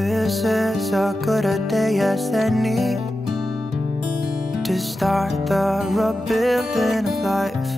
This is a good a day as any to start the rebuilding of life.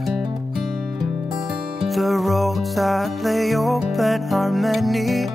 The roads that lay open are many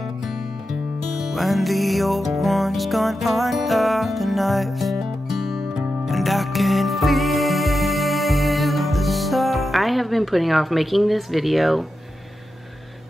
when the old one's gone under the knife. And I can feel the sun. I have been putting off making this video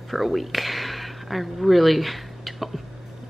for a week. I really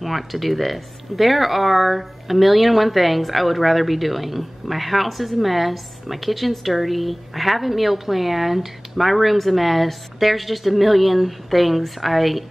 want to do this. There are a million and one things I would rather be doing. My house is a mess, my kitchen's dirty, I haven't meal planned, my room's a mess. There's just a million things I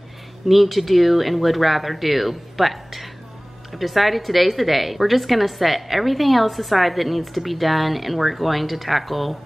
need to do and would rather do, but I've decided today's the day. We're just gonna set everything else aside that needs to be done and we're going to tackle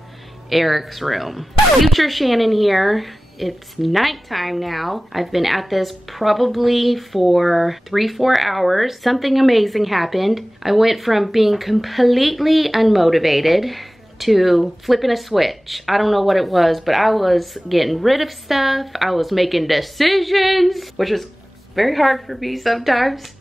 Eric's room. Future Shannon here it's nighttime now. I've been at this probably for three, four hours. Something amazing happened. I went from being completely unmotivated to flipping a switch. I don't know what it was, but I was getting rid of stuff. I was making decisions, which was very hard for me sometimes.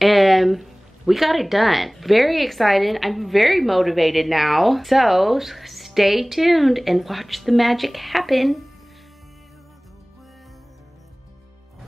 And we got it done. Very excited. I'm very motivated now. So stay tuned and watch the magic happen.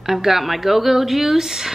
I've got my go-go juice.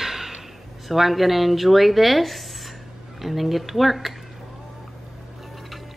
So I'm gonna enjoy this and then get to work.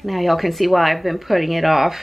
Now y'all can see why I've been putting it off.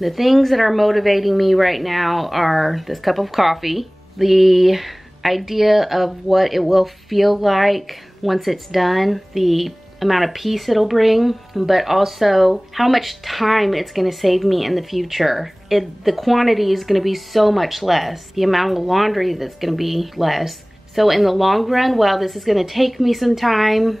The things that are motivating me right now are this cup of coffee, the idea of what it will feel like once it's done, the amount of peace it'll bring, but also how much time it's gonna save me in the future. It, the quantity is gonna be so much less. The amount of laundry that's gonna be less. So in the long run, while this is gonna take me some time,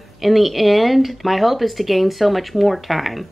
in the end, my hope is to gain so much more time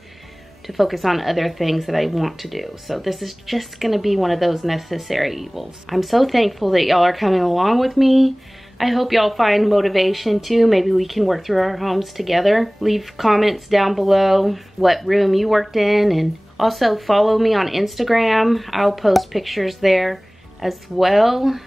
to focus on other things that I want to do. So this is just gonna be one of those necessary evils. I'm so thankful that y'all are coming along with me. I hope y'all find motivation too. Maybe we can work through our homes together. Leave comments down below what room you worked in and also follow me on Instagram. I'll post pictures there as well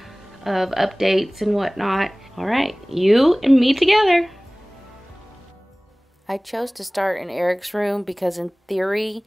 of updates and whatnot. All right, you and me together. I chose to start in Eric's room because in theory,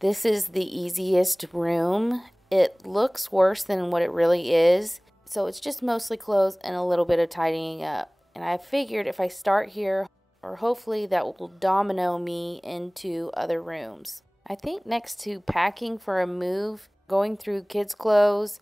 this is the easiest room. It looks worse than what it really is. So it's just mostly clothes and a little bit of tidying up. And I figured if I start here, or hopefully that will domino me into other rooms. I think next to packing for a move, going through kids' clothes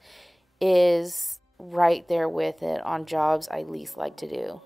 is right there with it on jobs I least like to do.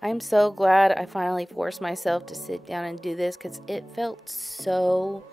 I'm so glad I finally forced myself to sit down and do this because it felt so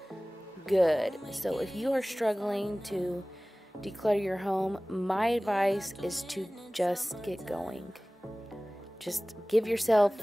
good. So if you are struggling to declutter your home, my advice is to just get going. Just give yourself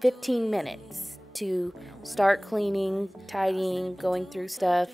15 minutes to start cleaning, tidying, going through stuff,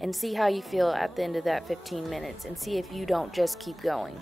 and see how you feel at the end of that 15 minutes and see if you don't just keep going.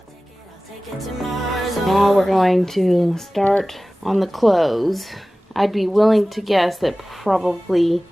Now we're going to start on the clothes. I'd be willing to guess that probably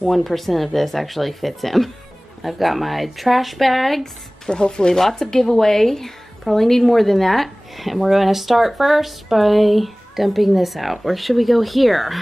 1% of this actually fits him. I've got my trash bags for hopefully lots of giveaway. Probably need more than that. And we're going to start first by dumping this out. Where should we go here?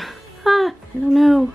I don't know.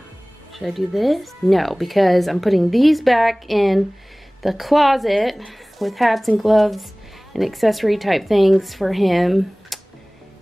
Should I do this? No, because I'm putting these back in the closet with hats and gloves and accessory type things for him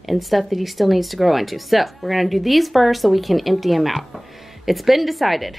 and stuff that he still needs to grow into. So we're gonna do these first so we can empty them out. It's been decided.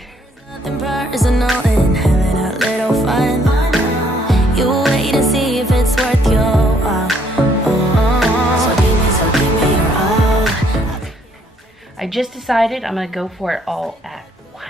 I just decided I'm gonna go for it all at once.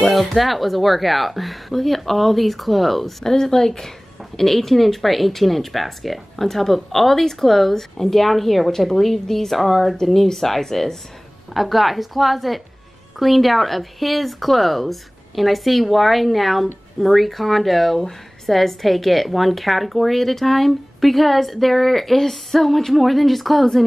Well, that was a workout. Look at all these clothes. That is like an 18 inch by 18 inch basket. On top of all these clothes and down here, which I believe these are the new sizes. I've got his closet cleaned out of his clothes. And I see why now Marie Kondo says take it one category at a time because there is so much more than just clothes in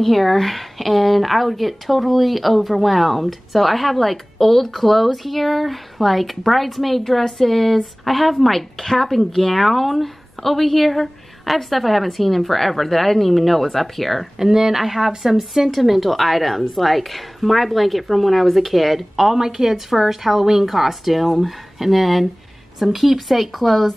here and I would get totally overwhelmed. So I have like old clothes here, like bridesmaid dresses. I have my cap and gown over here. I have stuff I haven't seen in forever that I didn't even know was up here. And then I have some sentimental items like my blanket from when I was a kid, all my kids' first Halloween costume, and then some keepsake clothes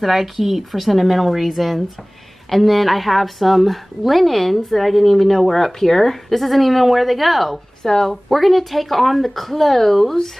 that I keep for sentimental reasons. And then I have some linens that I didn't even know were up here. This isn't even where they go. So we're gonna take on the clothes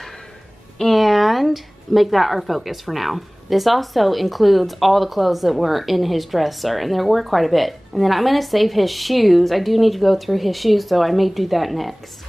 and make that our focus for now. This also includes all the clothes that were in his dresser, and there were quite a bit. And then I'm gonna save his shoes. I do need to go through his shoes, so I may do that next.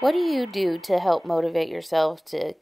What do you do to help motivate yourself to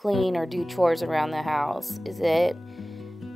clean or do chores around the house? Is it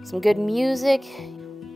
some good music?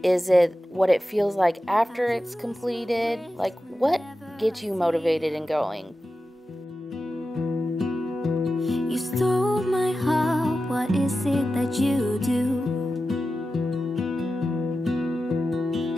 Is it what it feels like after it's completed? Like, what gets you motivated and going? You stole my heart, what is it that you do?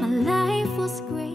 My life was great.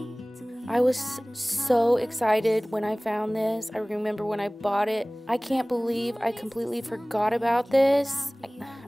I was so excited when I found this. I remember when I bought it. I can't believe I completely forgot about this.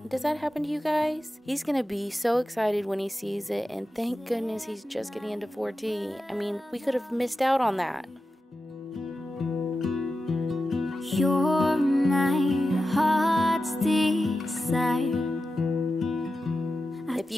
Does that happen to you guys? He's gonna be so excited when he sees it, and thank goodness he's just getting into 4T. I mean, we could have missed out on that. You're my heart's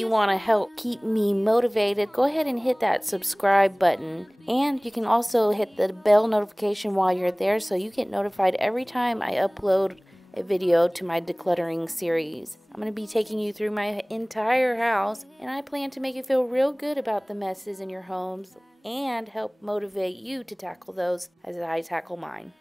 you want to help keep me motivated, go ahead and hit that subscribe button. And you can also hit the bell notification while you're there so you get notified every time I upload a video to my decluttering series. I'm going to be taking you through my entire house, and I plan to make you feel real good about the messes in your homes and help motivate you to tackle those as I tackle mine.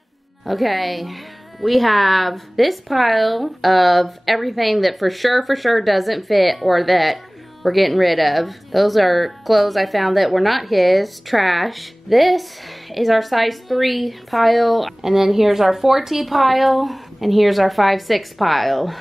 Okay, we have this pile of everything that for sure, for sure doesn't fit or that we're getting rid of. Those are clothes I found that were not his, trash. This is our size 3 pile, and then here's our 4T pile, and here's our 5-6 pile.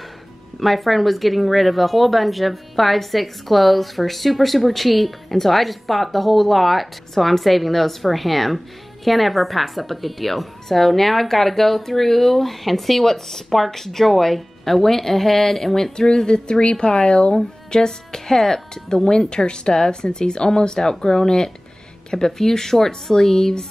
My friend was getting rid of a whole bunch of 5-6 clothes for super, super cheap, and so I just bought the whole lot, so I'm saving those for him. Can't ever pass up a good deal. So now I've got to go through and see what sparks joy. I went ahead and went through the three pile. Just kept the winter stuff since he's almost outgrown it. Kept a few short sleeves.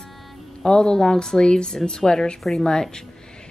All the long sleeves and sweaters pretty much.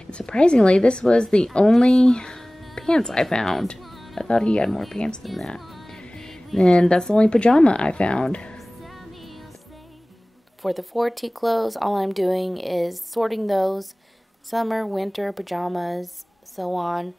And surprisingly, this was the only pants I found. I thought he had more pants than that. And that's the only pajama I found. For the 4T clothes, all I'm doing is sorting those summer, winter, pajamas, so on.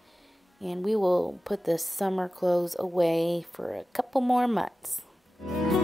And we will put the summer clothes away for a couple more months. Oh.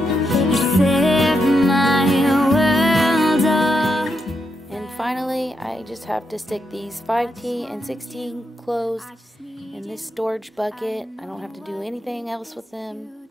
And finally, I just have to stick these 5T and 16 clothes in this storage bucket. I don't have to do anything else with them.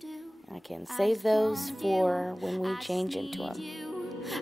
I can save those for when we change into them.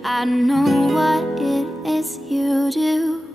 I know what it is you do.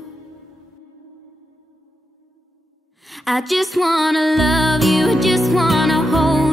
I just wanna love you, I just wanna hold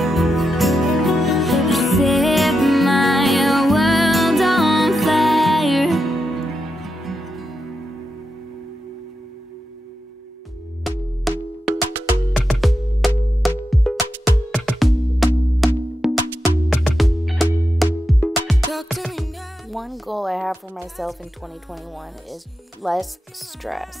One goal I have for myself in 2021 is less stress.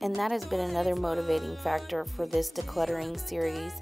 And that has been another motivating factor for this decluttering series.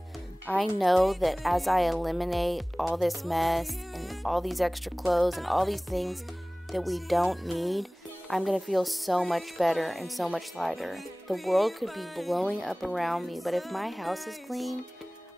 I know that as I eliminate all this mess and all these extra clothes and all these things that we don't need, I'm going to feel so much better and so much lighter. The world could be blowing up around me, but if my house is clean,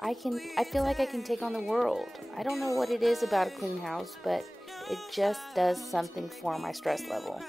I can I feel like I can take on the world. I don't know what it is about a clean house, but it just does something for my stress level.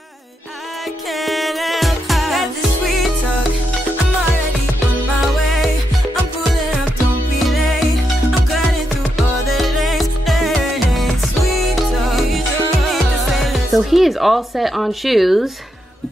So he is all set on shoes.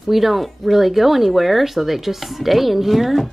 We don't really go anywhere, so they just stay in here.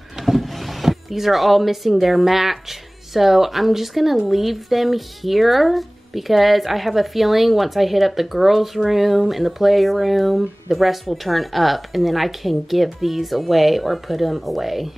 These are all missing their match. So I'm just gonna leave them here because I have a feeling once I hit up the girls' room and the playroom, the rest will turn up and then I can give these away or put them away.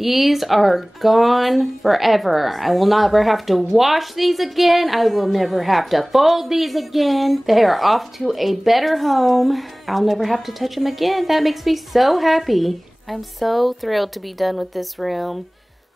These are gone forever. I will never have to wash these again. I will never have to fold these again. They are off to a better home. I'll never have to touch them again. That makes me so happy. I'm so thrilled to be done with this room.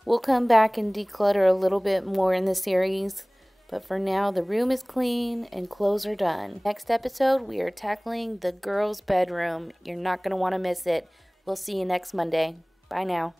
We'll come back and declutter a little bit more in the series. But for now, the room is clean and clothes are done. Next episode, we are tackling the girls' bedroom. You're not going to want to miss it. We'll see you next Monday. Bye now.